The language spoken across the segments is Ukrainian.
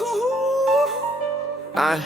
I,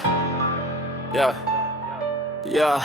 yeah, yeah,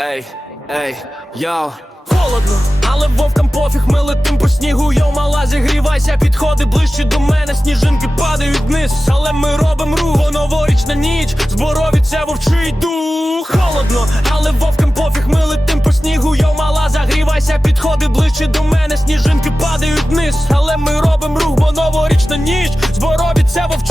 ей, ей, йоу. Холодно, але вовкам пофіг, ми летим по снігу, йо, мала, зігрівайся, підходи ближче до мене, сніжинки падають вниз, але ми робим рух, бо новорічна ніч, зборові це вовчий дух. Холодно, але вовкам пофіг, ми летим по снігу, йо, мала, загрівайся, підходи ближче до мене, сніжинки падають вниз, але ми робим рух, бо новорічна ніч, зборові це вовчий.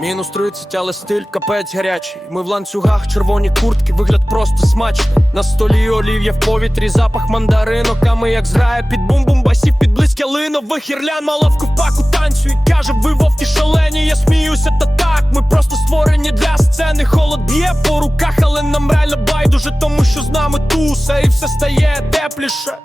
Мінус 30, але стиль капець гарячий. Ми в ланцюгах, червоні куртки, вигляд просто смачний. На столі олів'я в повітрі, запах мандаринок, а ми як зграє під бум-бум басів, під близьке лино. Вихірлян мала в купаку танцю і каже, ви вовки шалені, я сміюся, та так. Ми просто створені для сцени. Холод б'є по руках, але нам реально байдуже, тому що з нами туса, і все стає тепліше.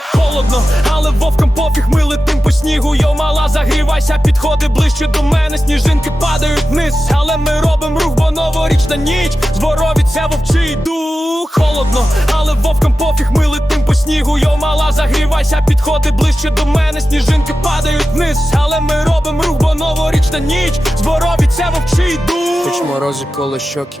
Холодно, але вовкам пофіг, ми летим по снігу, йо, мала, загрівайся, підходи ближче до мене, сніжинки падають вниз, але ми робим рух, бо новорічна ніч, зборові вовчий дух. Холодно, але вовкам пофіг, ми летим по снігу, йо, мала, загрівайся, підходи ближче до мене, сніжинки падають вниз, але ми робим рух, бо новорічна ніч, зборові вовчий дух. Хоч морози коло щоки,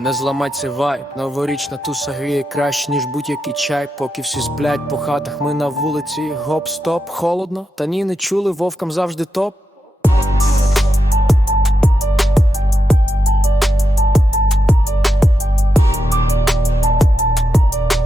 не зламать цей вайб. Новорічна туса гріє краще, ніж будь-який чай. Поки всі сплять по хатах, ми на вулиці. Гоп-стоп, холодно, та ні, не чули, вовкам завжди топ.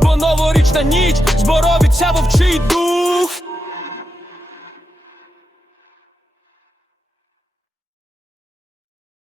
Бо новорічна ніч, зборові вовчий дух